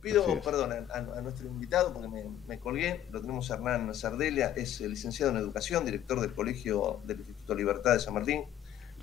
Pido perdón a, nuestro invitado porque me, colgué. Lo tenemos a Hernán Sardelia, es licenciado en Educación, director del Colegio del Instituto Libertad de San Martín.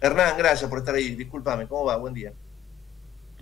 Hernán, gracias por estar ahí. Discúlpame, ¿cómo va? Buen día.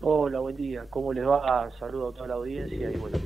Hola, buen día. ¿Cómo les va? Saludo a toda la audiencia y bueno,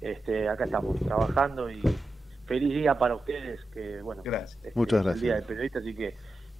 este, acá estamos trabajando y feliz día para ustedes, que bueno, gracias. Este, Muchas gracias. El día del periodista, así que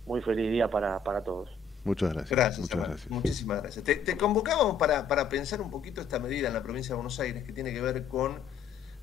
muy feliz día para, para todos. Muchas gracias. Gracias, Muchas gracias. Muchísimas gracias. Te, te convocábamos para, para, pensar un poquito esta medida en la provincia de Buenos Aires que tiene que ver con,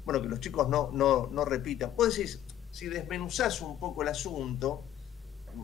bueno, que los chicos no, no, no repitan. Vos decís, si desmenuzás un poco el asunto,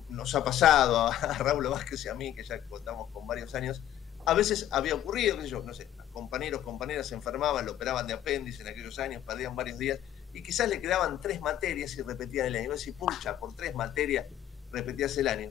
nos ha pasado a, Raúl Vázquez y a mí, que ya contamos con varios años, a veces había ocurrido, sé yo, no sé, compañeros, compañeras se enfermaban, lo operaban de apéndice en aquellos años, perdían varios días, y quizás le quedaban tres materias y repetían el año. Y vos decís, pucha, por tres materias repetías el año.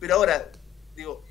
Pero ahora, digo,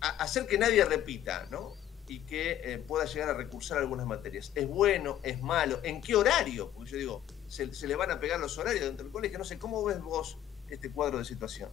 hacer que nadie repita, ¿no? Y que eh, pueda llegar a recursar algunas materias. ¿Es bueno? ¿Es malo? ¿En qué horario? Porque yo digo, se, le van a pegar los horarios dentro del colegio. No sé, ¿cómo ves vos este cuadro de situación?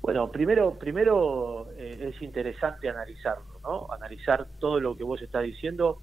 Bueno, primero, primero eh, es interesante analizarlo, ¿no? Analizar todo lo que vos estás diciendo.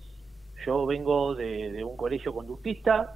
Yo vengo de, un colegio conductista,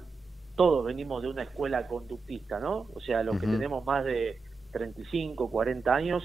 todos venimos de una escuela conductista, ¿no? O sea, los que tenemos más de 35, 40 años,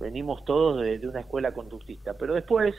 venimos todos de, una escuela conductista. Pero después,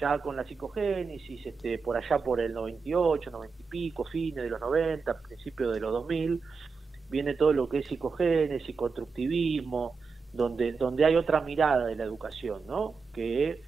ya con la psicogénesis, este, por allá por el 98, 90 y pico, fines de los 90, principios de los 2000, viene todo lo que es psicogénesis, constructivismo, donde, donde hay otra mirada de la educación, ¿no? Que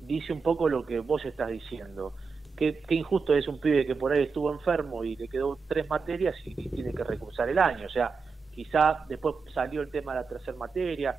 dice un poco lo que vos estás diciendo. Qué, qué, injusto es un pibe que por ahí estuvo enfermo y le quedó tres materias y, y tiene que recursar el año. O sea, quizá después salió el tema de la tercera materia,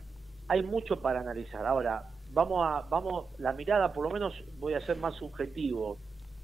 hay mucho para analizar. Ahora, vamos a, vamos, la mirada por lo menos voy a ser más subjetivo,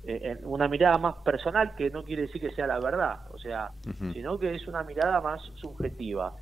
eh, una mirada más personal que no quiere decir que sea la verdad, o sea, sino que es una mirada más subjetiva.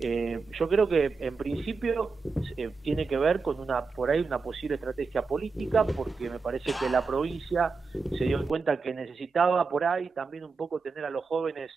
Eh, yo creo que en principio eh, tiene que ver con una por ahí una posible estrategia política porque me parece que la provincia se dio cuenta que necesitaba por ahí también un poco tener a los jóvenes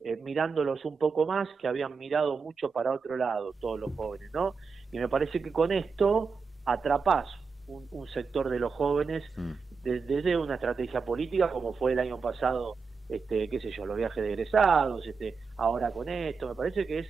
eh, mirándolos un poco más, que habían mirado mucho para otro lado, todos los jóvenes, ¿no? Y me parece que con esto atrapás un, sector de los jóvenes mm. desde una estrategia política, como fue el año pasado, este, qué sé yo, los viajes de egresados, este, ahora con esto, me parece que es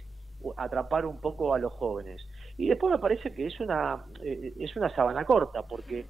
atrapar un poco a los jóvenes. Y después me parece que es una, eh, es una sabana corta, porque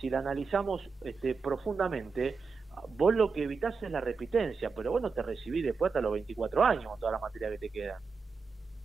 si la analizamos este, profundamente, vos lo que evitás es la repitencia, pero vos no te recibís después hasta los 24 años con toda la materia que te quedan.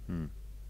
Mm.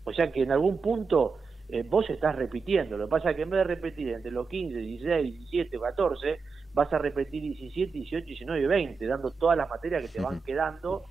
O sea que en algún punto eh, vos estás repitiendo. Lo que pasa es que en vez de repetir entre los 15, 16, 17 o 14, vas a repetir 17, 18, 19 y 20, dando todas las materias que te van quedando.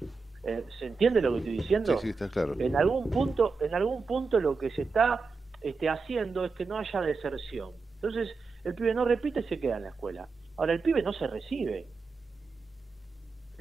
Eh, ¿Se entiende lo que estoy diciendo? Sí, sí, está claro. En algún punto, en algún punto lo que se está este, haciendo es que no haya deserción. Entonces, el pibe no repite y se queda en la escuela. Ahora, el pibe no se recibe.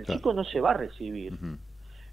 El chico no se va a recibir.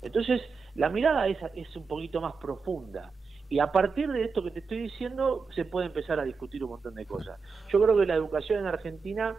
Entonces, la mirada es, es un poquito más profunda. Y a partir de esto que te estoy diciendo, se puede empezar a discutir un montón de cosas. Yo creo que la educación en Argentina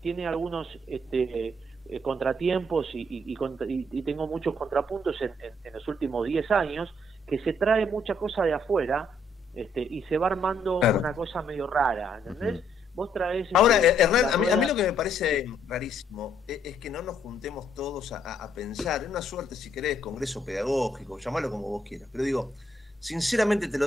tiene algunos este, eh, contratiempos y, y, tengo muchos contrapuntos en, los últimos 10 años, que se trae mucha cosa de afuera este, y se va armando una cosa medio rara, ¿entendés? Vos traes... Ahora, este, Hernán, a mí, a mí, lo que me parece rarísimo e, es, que no nos juntemos todos a, pensar, en una suerte, si querés, congreso pedagógico, llamalo como vos quieras, pero digo, sinceramente te lo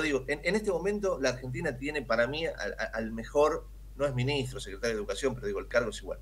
digo, en, este momento la Argentina tiene para mí al, mejor, no es ministro, secretario de Educación, pero digo, el cargo es igual,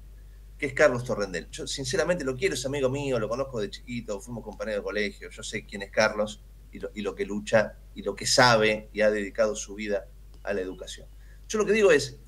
que es Carlos Torrendel. Yo sinceramente lo quiero, es amigo mío, lo conozco de chiquito, fuimos compañeros de colegio, yo sé quién es Carlos y lo, y lo que lucha y lo que sabe y ha dedicado su vida a la educación. Yo lo que digo es,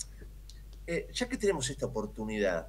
eh, ya que tenemos esta oportunidad,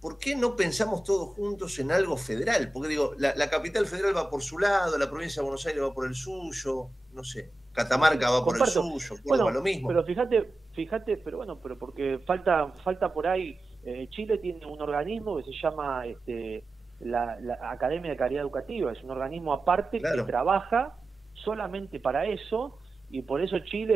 ¿por qué no pensamos todos juntos en algo federal? Porque digo, la, capital federal va por su lado, la provincia de Buenos Aires va por el suyo, no sé, Catamarca va por el suyo, Córdoba lo mismo. Pero fíjate, fíjate, pero bueno, pero porque falta, falta por ahí, eh, Chile tiene un organismo que se llama este, la, Academia de Calidad Educativa, es un organismo aparte que trabaja solamente para eso y por eso Chile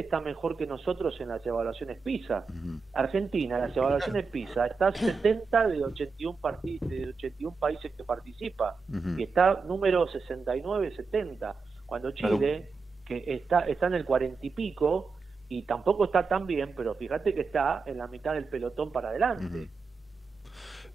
está mejor que nosotros en las evaluaciones PISA. Argentina, las evaluaciones PISA, está 70 de 81, de 81 países que participa. Y está número 69, 70, cuando Chile, que está, está en el 40 y pico, y tampoco está tan bien, pero fíjate que está en la mitad del pelotón para adelante.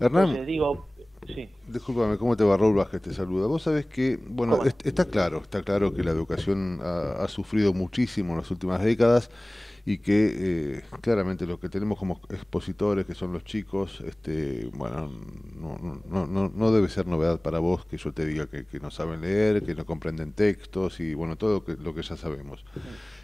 Hernán, digo, sí. Discúlpame, ¿cómo te va Raúl Vázquez? Te saluda. Vos sabés que, bueno, está claro, está claro que la educación ha, sufrido muchísimo en las últimas décadas y que eh, claramente lo que tenemos como expositores, que son los chicos, este, bueno, no, no, no, no debe ser novedad para vos que yo te diga que, no saben leer, que no comprenden textos y bueno, todo lo que, lo que ya sabemos.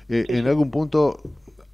Eh, en algún punto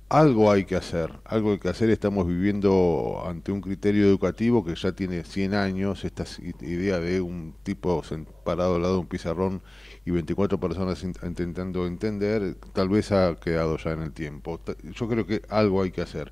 algo hay que hacer, algo hay que hacer. Estamos viviendo ante un criterio educativo que ya tiene 100 años, esta idea de un tipo parado al lado de un pizarrón y 24 personas intentando entender, tal vez ha quedado ya en el tiempo. Yo creo que algo hay que hacer.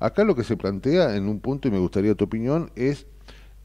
Acá lo que se plantea en un punto, y me gustaría tu opinión, es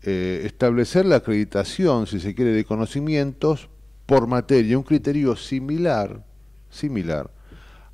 eh, establecer la acreditación, si se quiere, de conocimientos por materia, un criterio similar, similar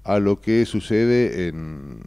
a lo que sucede en,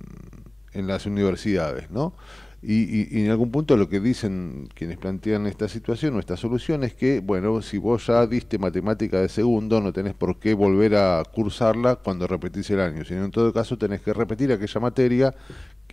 en las universidades, ¿no? Y, en algún punto lo que dicen quienes plantean esta situación o esta solución es que, bueno, si vos ya diste matemática de segundo, no tenés por qué volver a cursarla cuando repetís el año, sino en todo caso tenés que repetir aquella materia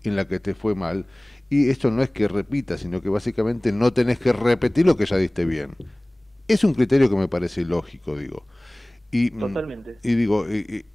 en la que te fue mal. Y esto no es que repita, sino que básicamente no tenés que repetir lo que ya diste bien. Es un criterio que me parece lógico, digo. Y, mm, Totalmente. Y digo,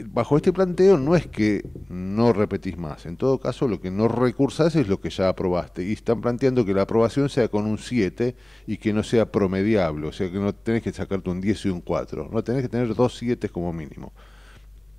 bajo este planteo no es que no repetís más. En todo caso, lo que no recursás es lo que ya aprobaste. Y están planteando que la aprobación sea con un 7 y que no sea promediable. O sea, que no tenés que sacarte un 10 y un 4. No tenés que tener dos 7 como mínimo.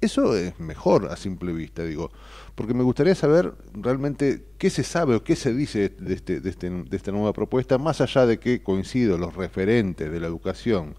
Eso es mejor a simple vista, digo. Porque me gustaría saber realmente qué se sabe o qué se dice de, este, de, este, de esta nueva propuesta, más allá de que coincido los referentes de la educación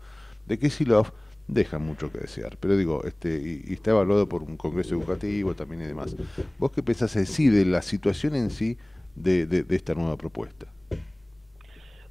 de Kisilov deja mucho que desear. Pero digo, este, y, está evaluado por un congreso educativo también y demás. ¿Vos qué pensás en sí de la situación en sí de, de, esta nueva propuesta?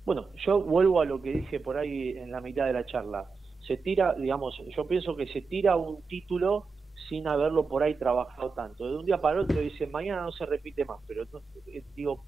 Bueno, yo vuelvo a lo que dije por ahí en la mitad de la charla. Se tira, digamos, yo pienso que se tira un título sin haberlo por ahí trabajado tanto. De un día para otro dice mañana no se repite más, pero eh, digo,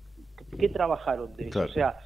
¿qué trabajaron de eso? O sea,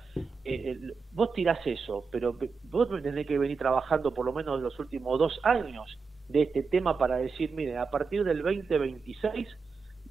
eh, vos tirás eso, pero vos tenés que venir trabajando por lo menos los últimos dos años de este tema para decir, mire, a partir del 2026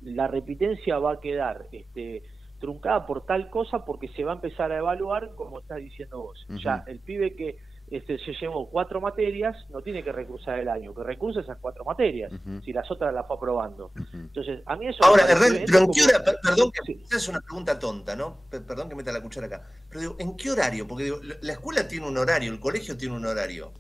la repitencia va a quedar este, truncada por tal cosa porque se va a empezar a evaluar como estás diciendo vos. Ya, el pibe que este, se llevó cuatro materias, no tiene que recursar el año, que recursa esas cuatro materias, si las otras las fue aprobando. Entonces, a mí eso... Ahora, pero ¿en qué hora, perdón, que es una pregunta tonta, ¿no? Perdón que meta la cuchara acá. Pero digo, ¿en qué horario? Porque digo, la escuela tiene un horario, el colegio tiene un horario.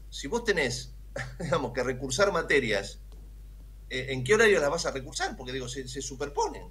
Si vos tenés, digamos, que recursar materias, eh, ¿en qué horario las vas a recursar? Porque digo, se, superponen.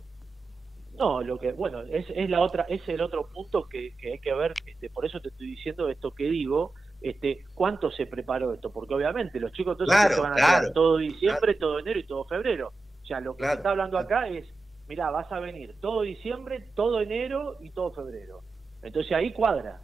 No, lo que, bueno, es, es la otra, es el otro punto que, que hay que ver, este, por eso te estoy diciendo esto que digo, este, cuánto se preparó esto, porque obviamente los chicos todos se van a todo diciembre, todo enero y todo febrero. O sea, lo que se está hablando acá es, mira, vas a venir todo diciembre, todo enero y todo febrero. Entonces ahí cuadra.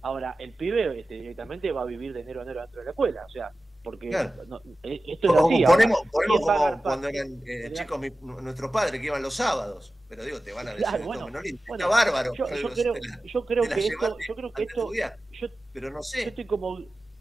Ahora, el pibe este, directamente va a vivir de enero a enero dentro de la escuela, o sea, porque eh, esto es así. Ponemos, ponemos como cuando eran eh, chicos nuestros padres que iban los sábados, pero digo, te van a decir, bueno, está bárbaro. Yo, creo, yo creo que esto, yo creo que esto, yo, pero no sé. Yo estoy como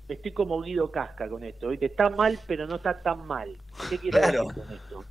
estoy como Guido Casca con esto, ¿viste? Está mal, pero no está tan mal. ¿Qué quiero decir con esto?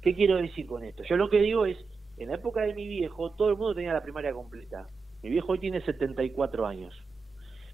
¿Qué quiero decir con esto? Yo lo que digo es, en la época de mi viejo, todo el mundo tenía la primaria completa. Mi viejo hoy tiene 74 años.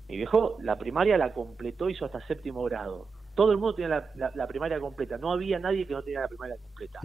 Mi viejo la primaria la completó, hizo hasta séptimo grado. Todo el mundo tenía la, primaria completa. No había nadie que no tenía la primaria completa.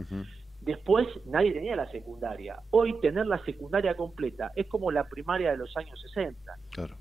Después nadie tenía la secundaria. Hoy tener la secundaria completa es como la primaria de los años 60. Claro.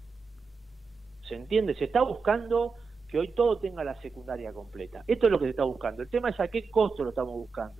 ¿Se entiende? Se está buscando que hoy todo tenga la secundaria completa. Esto es lo que se está buscando. El tema es a qué costo lo estamos buscando.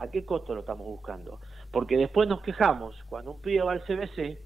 ¿A qué costo lo estamos buscando? Porque después nos quejamos cuando un pibe va al CBC,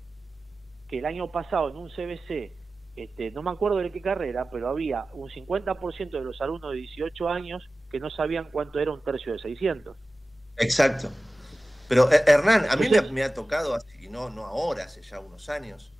que el año pasado en un CBC, este, no me acuerdo de qué carrera, pero había un 50% de los alumnos de 18 años que no sabían cuánto era un tercio de 600. Exacto. Pero eh, Hernán, a mí me, ha tocado, así, no, no ahora, hace ya unos años,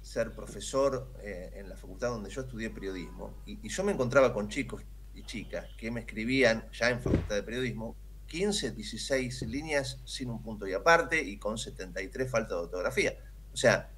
ser profesor eh, en la facultad donde yo estudié periodismo. Y, yo me encontraba con chicos y chicas que me escribían ya en facultad de periodismo 15, 16 líneas sin un punto y aparte y con 73 falta de ortografía. O sea,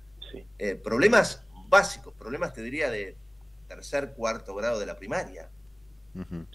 eh, problemas básicos, problemas te diría de tercer, cuarto grado de la primaria.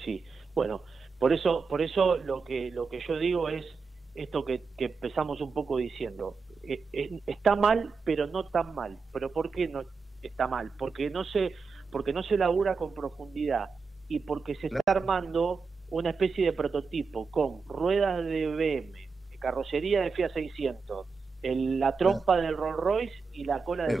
Sí, bueno, por eso, por eso lo que lo que yo digo es esto que, que empezamos un poco diciendo. eh, está mal, pero no tan mal. ¿Pero por qué no está mal? Porque no se, porque no se labura con profundidad y porque se está armando una especie de prototipo con ruedas de BM, carrocería de Fiat 600, la trompa del Rolls Royce y la cola del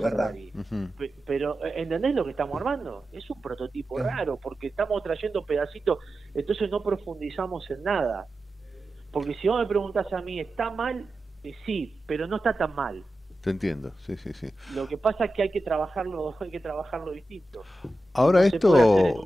Ferrari. Pero, eh, ¿entendés lo que estamos armando? Es un prototipo raro, porque estamos trayendo pedacitos, entonces no profundizamos en nada. Porque si vos me preguntás a mí, ¿está mal? Eh, sí, pero no está tan mal. Te entiendo, sí, sí, sí. Lo que pasa es que hay que trabajarlo, hay que trabajarlo distinto. Ahora esto,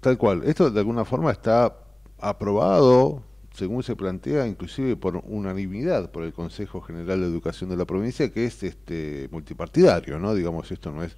tal cual, esto de alguna forma está aprobado, según se plantea, inclusive por unanimidad por el Consejo General de Educación de la provincia, que es este multipartidario, ¿no? Digamos, esto no es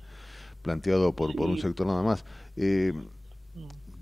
planteado por, por un sector nada más. Eh,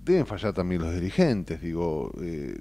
deben fallar también los dirigentes, digo, eh,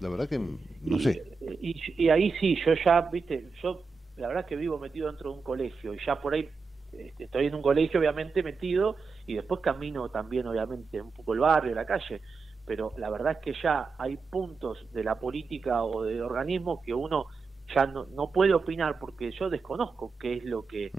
la verdad que no sé. Y, ahí sí, yo ya, viste, yo la verdad que vivo metido dentro de un colegio y ya por ahí este, estoy en un colegio obviamente metido y después camino también obviamente un poco el barrio, la calle pero la verdad es que ya hay puntos de la política o del organismo que uno ya no, no puede opinar porque yo desconozco qué es lo que,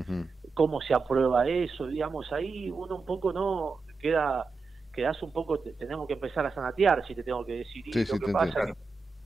cómo se aprueba eso, digamos, ahí uno un poco no queda, quedas un poco, tenemos que empezar a sanatear, si te tengo que decir, lo que pasa,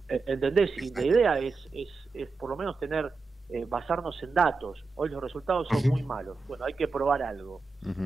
eh, ¿entendés? Y la idea es, es, es por lo menos tener, eh, basarnos en datos, hoy los resultados son muy malos, bueno, hay que probar algo,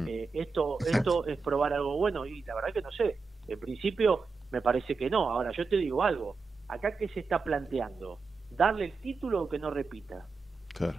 eh, esto, esto es probar algo bueno y la verdad que no sé, en principio, me parece que no. Ahora, yo te digo algo. Acá, ¿qué se está planteando? ¿Darle el título o que no repita? Claro.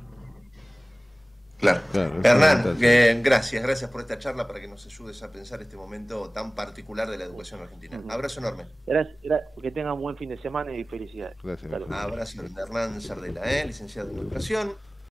Claro. Hernán, gracias, gracias por esta charla para que nos ayudes a pensar este momento tan particular de la educación argentina. Abrazo enorme. Gracias, que tengan un buen fin de semana y felicidades. Gracias. Abrazo de Hernán Sardela, ¿eh? licenciado en educación.